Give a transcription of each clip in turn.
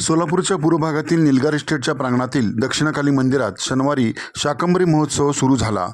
सोलापूरच्या पूर्व भागातील निलगार इस्टेटच्या प्रांगणातील दक्षिणकाली मंदिरात शनिवारी शाकंभरी महोत्सव सुरू झाला.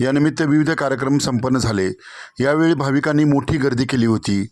यानिमित्त विविध कार्यक्रम संपन्न झाले. यावेळी भाविकांनी मोठी गर्दी केली होती.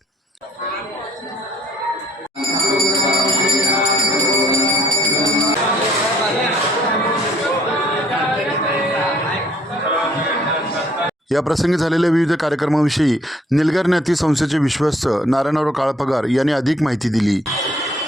या प्रसंगी झालेल्या विविध कार्यक्रमाविषयी निलगार ज्ञाती संस्थेचे विश्वस्त नारायणराव काळपगार यांनी अधिक माहिती दिली.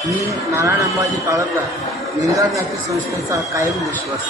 मी नारायण अंबाजी काळपकर निंदा ज्ञाती संस्थेचा कायम विश्वास.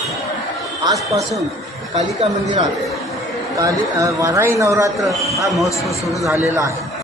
आजपासून कालिका मंदिरात काली वाराही नवरात्र हा महोत्सव सुरू झालेला आहे.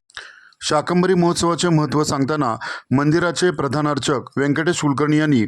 शाकंभरी महोत्सवाचे महत्त्व सांगताना मंदिराचे प्रधानार्चक व्यंकटेश कुलकर्णी यांनी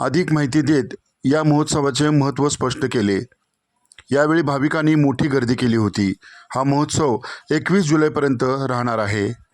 अधिक माहिती देत या महोत्सवाचे महत्त्व स्पष्ट केले. यावेळी भाविकांनी मोठी गर्दी केली होती. हा महोत्सव एकवीस जुलैपर्यंत राहणार आहे.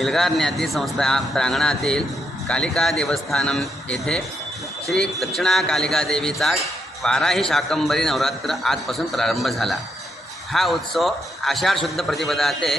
एल्गार ज्ञाती संस्था प्रांगणातील कालिका देवस्थानम येथे श्री दक्षिणा कालिका देवीचा बाराही शाकंभरी नवरात्र आजपासून प्रारंभ झाला. हा उत्सव आषाढ शुद्ध प्रतिपदा ते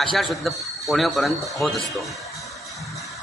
आषाढ शुद्ध पौर्णिमेपर्यंत होत असतो.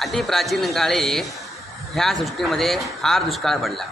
अतिप्राचीन काळी ह्या सृष्टीमध्ये फार दुष्काळ पडला.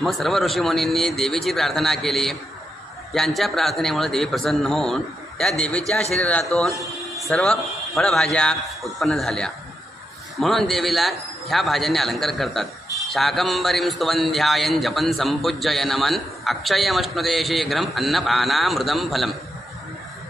मग सर्व ऋषीमुनींनी देवीची प्रार्थना केली. त्यांच्या प्रार्थनेमुळे देवी प्रसन्न होऊन त्या देवीच्या शरीरातून सर्व फळभाज्या उत्पन्न झाल्या. म्हणून देवीला ह्या भाज्यांनी अलंकार करतात. शाकंबरीं स्तुवन ध्यायन जपन संपूज्य नमन अक्षयमश्नुते शीघ्रम अन्नपानामृतम फलम.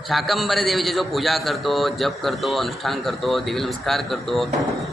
शाकंबरी देवीची जो पूजा करतो जप करतो अनुष्ठान करतो देवी नमस्कार करतो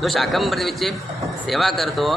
जो शाकंबरी देवीची सेवा करतो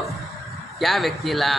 त्या व्यक्तीला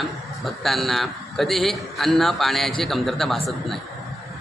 भक्तांना कधीही अन्न पाण्याची कमतरता भासत नाही.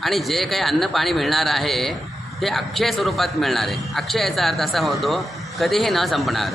आणि जे काही अन्न पाणी मिळणार आहे ते अक्षय स्वरूपात मिळणार. आहे अक्षय याचा अर्थ असा होतो कधीही न संपणार.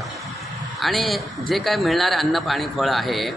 आणि जे काय मिळणारं अन्न पाणी फळ आहे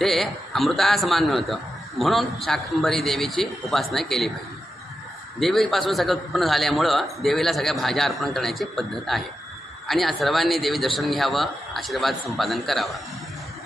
ते अमृतासमान मिळतं. म्हणून शाकंभरी देवीची उपासना केली पाहिजे. देवीपासून सगळं उत्पन्न झाल्यामुळं देवीला सगळ्या भाज्या अर्पण करण्याची पद्धत आहे. आणि आज सर्वांनी देवी दर्शन घ्यावं आशीर्वाद संपादन करावं.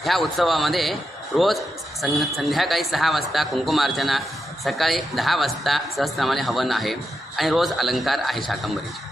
ह्या उत्सवामध्ये रोज सं संध्याकाळी सहा वाजता कुंकुमार्चना सकाळी दहा वाजता सहस्रामाने हवन आहे आणि रोज अलंकार आहे शाकंभरीचे.